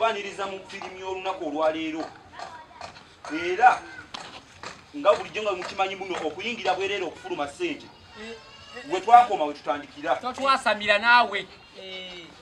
kubaniriza mu firimu y'olunaku olwaleero. Era nga bulijjo nga mukimanyi muno okuyingira bwereere okufuluma ssente. We twakoma we tutandikira. Totwasamira naawe.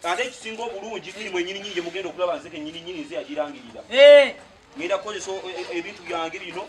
Ate ekisinga obulungi firimu enyini nyini gye mugenda okulaba nze kenyini nyini nze yagirangirira. Eh, ngenda kukozesa e- e- ebintu byange bino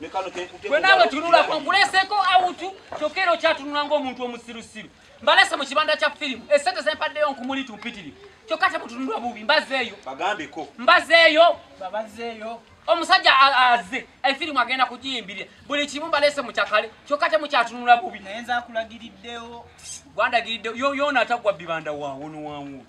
ne kano kenkute gwe naawe tunulako nkuleseeko awutu kyokka era okyatunula ng'omuntu omusirusiru mbalese mu kibanda kya firimu esente zempaddeyo nkumuli tumpitirivu kyokka temutunulwa bubi mbazeeyo bagambeko mbazeeyo babazeeyo omusajja aze efirimu agenda kugiyimbirira. Buli kimu mbalese mu kyakale kyokka temukyatunula bubi. Naye nze akulagiriddewo gwandagiridde yo- yoona atagwa bibanda waawono waawo gundi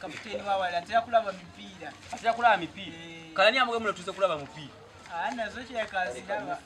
kapiteeni wawala atera kulaba mipiira. Atera kulaba mipiira? Eh. kalani amuge muno tuze kulaba mupiira? Aa nazo kyekaziraba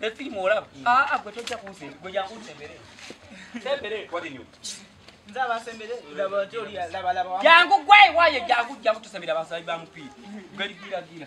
efirimu olaba? Aa gwe tojja kunsembere gwe jangu nsembere sembere. Labalaba jangu gwe waye jangu jangu tusembere abasabi ba mupiira. Gwerigiragira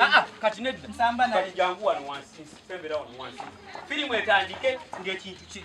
aa kati nedda nsamba naye. Kati jangu wano wansi sembera wano wansi. Firimu etandike ki-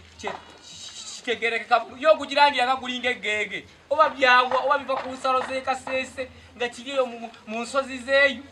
kitegerekeka yo ogugirangira nga gulinga eggege oba byagwa oba biva ku nsalo z'ekaseese nga kiriyo mu- nsozi zeeyo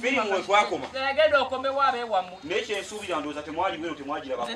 firimu we twakoma. Agenda okomewo abeewamu naye kyensuubira ndowooza temwali bwero temwagirabako.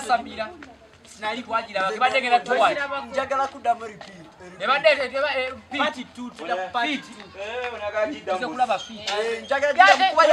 Twasamira sinali twagiraba tebadde genda tuwali njagala kuddamu ripiira ebadde pati tu tuda pati tu. Eh, onagala tuze kiddamu kulaba fiiti njagala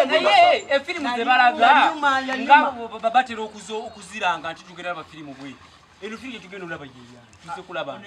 naye efirimu zebalaga nga batera okuziranga nti tugenda laba firimu bwe. Eno firimu gyetugenda olaba yeya tuze kulaba.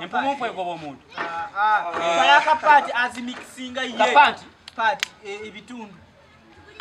Empumumpu egoba omuntu. Balaka pati azimikisinga ye. Kapanti pati e- ebitundu.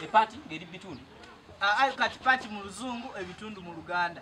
Epanti ngeri bitundu. Ah, ah, kati pati mu luzungu ebitundu mu luganda.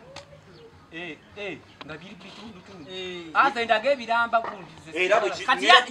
Eh, eh, nga biri bitundu tundu Eh. ate ndaga ebiramba gundi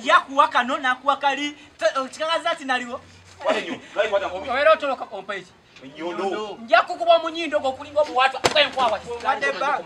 yakuwa kano nakuwa kali kikagaza ati naliwo? Obeera otoloka ompa eki nja kukuba omunyindo gwo okulinga obuwatwa bwenkwawa Wadde ba-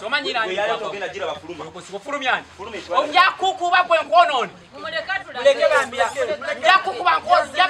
somanyira Gwe yali atogenda gira bafuluma. Ofulumyani fuluma ekibala nja kukuba gwe nkwonoone muleke bambira nja kukuba nkozi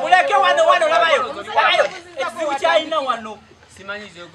muleke wano wano labayo labayo ekizibu kyalina wano simanyize oli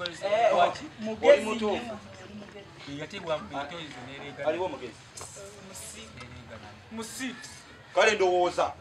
mugezi. Mutuufu yatibwa mubitoizo nerega aliwo omugezi musi. Kale ndowooza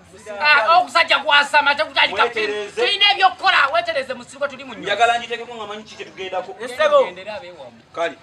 okusajja gwasama tekutandika Mwetereze. tulina ebyokukola wetereze. Musirikwa tuli mu njagala ngitekeko nga manyi ki kyetugendako esebo kale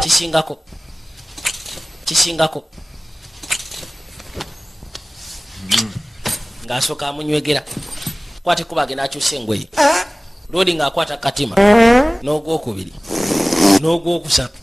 kisingako kisingako ng'asooka amunywegera kwate kuba agenda akyusa engoye? Lodi ng'akwata katima. N'ogwokubiri. N'ogwokusatu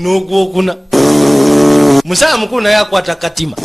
n'ogwokuna. Musaala mukulu naye akwata katima.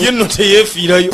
Yenno teyeefiirayo.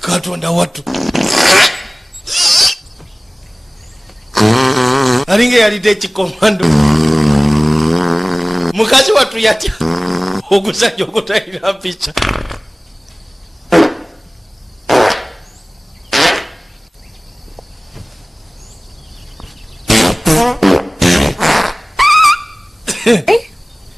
Katonda wattu. Alinga eyalidde ekikomando mukazi wattu yatya ogusajja ogutalina picha.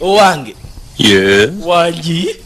Owange wangi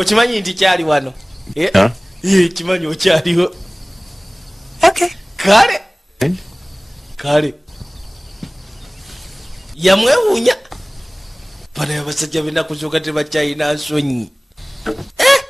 okimanyi nti kyali wano? Eh? Kimanyi okyaliwo kale. Eh? Kale. Yamwewuunya bana abasajja benakuzuuka tebakyayina nsonyi Eh!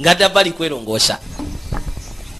nga daba ali kwerongoosa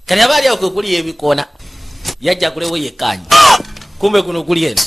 kati aba ali awo kwe kuli ebikoona yajja kulewo yekkanyi kumbe kuno kuli eno.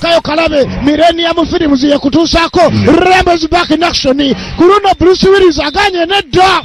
Kayo kalabe millennium films yekutuusako rambos back in action ku luno bruce willis aganye nedda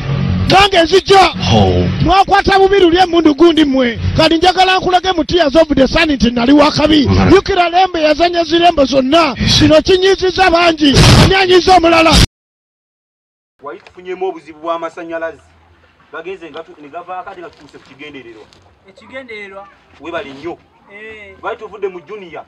nange nzija mwakwata bubi luli emundu gundi mmwe kali njagala nkulage mu tears of the sun nti nali wakabi. Yukira lembe yazanya zirembo zonna. Kino kinyiiziza bangi. Anyanyiza omulala. Wali tufunyemu obuzibu bw'amasanyalaze gagenze ne gavaako ate nga tutuuse ku kigendererwa. Ekigendererwa? Webale nnyo. Eh, lwali tuvudde mu juniya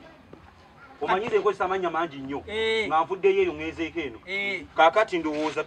omanyize nkozesa amannya mangi nnyo. Eh. nga nvuddeyo eyo ngezeeko eno. Eh, kaakati ndowooza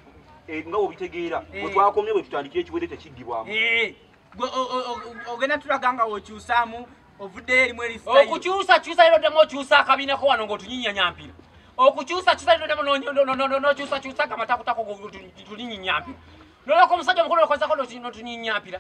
nga webitegeera Eh. bwe twakomye bwe tutandikira ekiwere tekiddibwamu eh. Gwe o- o- o- ogenda tulaga nga wokyusaamu ovuddeyo erimu okukyusa kyusa lero ddemu okyusa akabinako wano ng'otunyinyanyampira okukyusa kyusa lero ddemu nokyusa kyusa gamatakutako tulinyinyampira noloka omusajja omukulu okozako notunyinyampira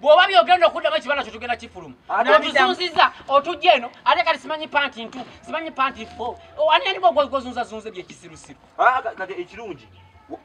bw'oba byogenda okuddamu ekibaala kyo tugenda kifuluma. Ate otuzunziza otujja eno ate kati simanyi panti ntu simanyi panti fo. Anianiko gozunzazunze byekisirusiru Ah, ka- kati ekirungi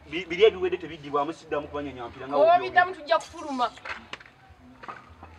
biri ebiwedde tebiddibwamu siddamu kubanyanyampira nga oba wobyogera. biddamu tujja kufuluma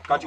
kati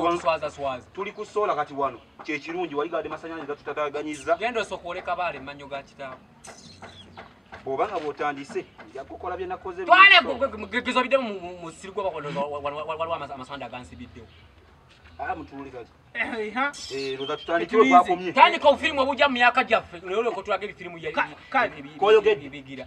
tuli ku sola kati wano kyekirungi waligadde masanyalaze gatutataganyiza genda osooka oleka baala emmanyo ga kitaawo bw'oba nga bw'otandise nja kukola bye nakoze twale gezobidde mu musiri gwe waliwo amasanda agansibiddewo Ah. Eh, tandika obufirimu obujja mu myaka gyaffe noleko tulaga ebifirimu Koyogedde. ebigira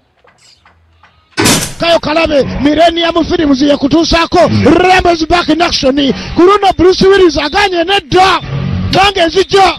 kayo kalabe millennium films yekutuusaako rambos back in action ku luno bruce willis aganye nedda nange nzija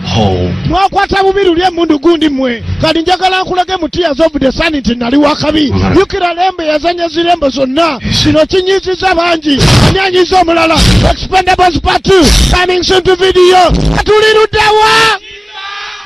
mwakwata bubi luli emundu gundi mmwe kati njagala nkulage mu tears of the sun nti nali wakabi. Jukira lembe yazanya zirembo zonna. Kino kinyiziza bangi. Anyanyiza omulala. Expendables part 2 coming soon to video. Katuliruddawa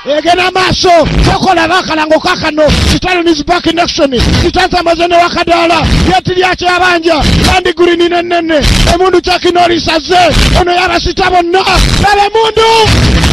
egenda maaso tokola bakalango kakano kitalunis back in action kitanzamaze ne wakadaala yeti lyakyabanja kandi gurini nenene emundu kyakinolisaze ono yabasita bonna. Laba emundu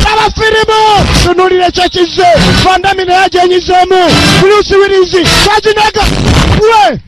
laba firimu. Tunulira ekyekize vandami naye agenyizeemu bulusi wirizi twazinaga we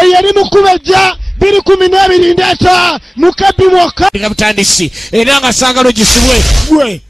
eyo eri mukuba ejja biri kumi n'ebiri ndeeta mukebbi mwokka. Nga butandisi era nga saagalo gisibwe gwe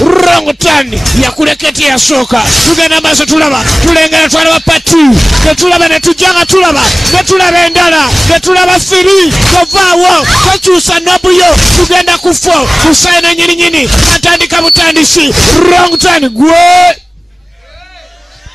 rongotani yakuleketi yasooka tugenda maaso tulaba tulengera twalaba pati. Netulaba netujanga tulaba netulaba endala netulaba firi tovaawo tokyusa nobuyo tugenda kufo kusayi nenyininyini atandika butandisi. Rongotani gwe!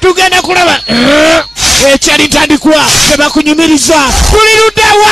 Tugenda kulaba eh, ekyalitandikwa tebakunyumiriza tuliruddawa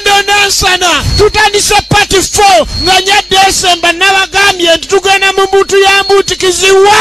kyebando nansana tutandise pati 4 nga nya desemba nabagambye nti tugenda mu mbutu ya mbutikiziwa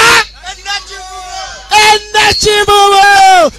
enakibubo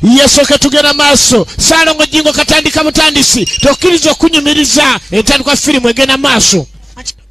yesoke tugenda maaso. Salongo jingo katandika butandisi tokkiriza okunyumiriza entandikwa firimu egenda maaso.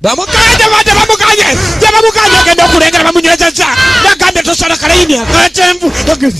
Bamuganje bade bamuganje jebamuganje ogenda okulengera bamunywezeza nagambye tosala kalayini akakyenvu gwe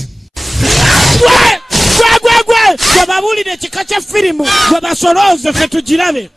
gwe gwe gwe tobabuulira ekika kya firimu gwe basolooze fe tugirabe.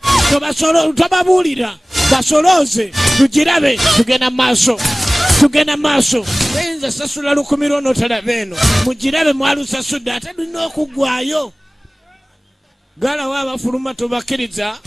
Tobabuulira basolooze tugirabe tugenda maaso tugenda maaso. Oyinza sasula lukumi lwono talaba eno mugirabe mwalusasudde ate lulina okuggwayo galawo abafuluma tobakkiriza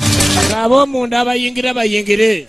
ng'ab'omunda abayingira bayingire.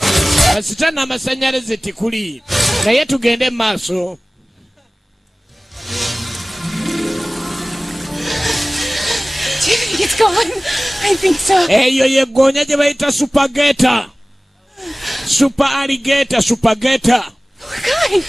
Kasita n'amasanyalaze tikuli naye tugende maaso Do you think it's gone? I think so. eyo yeggoonya gye bayita supageta supa aligeta supageta Guy,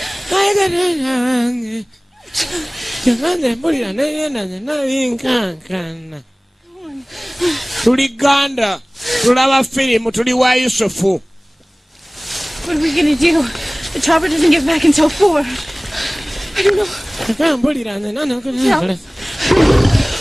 mpulira neyenanye nabinkankana tuli ganda tulaba firimu tuli wa yusufu what are we gonna do? The chopper doesn't get back until four. I don't know. mpulira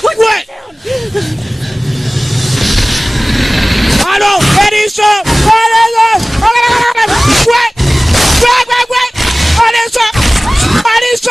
What? mano eriso eriso eriso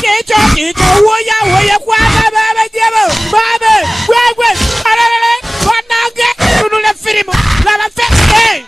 kito kito woya woya kwa baba jebo baba wewe alala wanage tunule firimu lala fe hey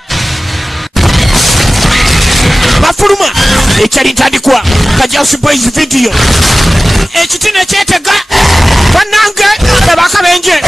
bafuluma ekyali ntandikwa kajasuboys video ekiti nekyetega ekyetega banange nabakabenje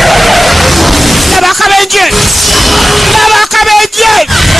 nabakabenje nabakabenje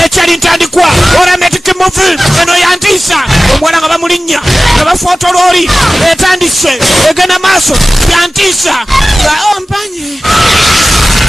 ekyalitandikwa orametic movie eno yantiisa omwana nga bamulinnya nga bafotololi etandise egenda maaso yantiisa nga ompanye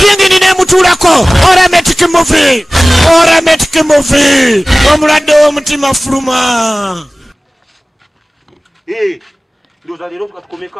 yingini nemutuulako orametic movie. Orametic movie. Omulwadde w'omutima fuluma. Eh, ndowooza leero tukatukomeko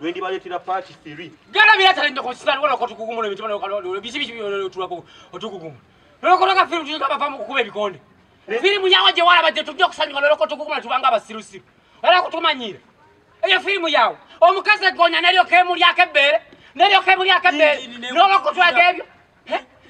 awo lwendibaleetera paati firi gana biratalenda kusitani wala kotukugumula emitima bisi bisi tulako otukugumula nolokotoka firimu tuyinga bavamu kukuba ebikonde firimu yawe gye walaba gye tujja okusanyuka nolokotukugumula tubanga abasirusiru era kutumanyira eyo firimu yawe omukazi egonya neryoka emulyako ebbeere neryoka emulyako ebbeere nolokotulaga ebyo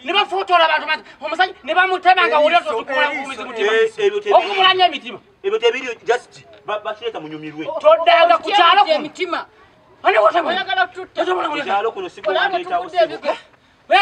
nibafuutola abantu mati omusajja nibamutemanga wulira totukula mumitima Eh, ebyo tebiri. okumulanya emitima ebyo tebiri just ba- bakireeta munyumirwe toddanga ku kyalo kuno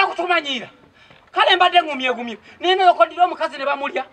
kutumanyira. Kale mbadde ngumye gumye. Nino okodira omukazi ne bamulya.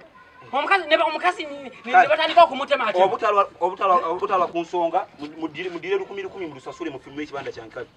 Omukazi ne ba- omukazi ni- ni- Kale. ne batandika okumutema ate. obutalwa obutalwa obutalwa ku nsonga mu- mudire lukumi lukumi mulusasule mufimu ekibanda kyankazi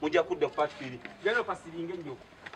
mujja kudda ku paati firi Gano pasiringe nnyo.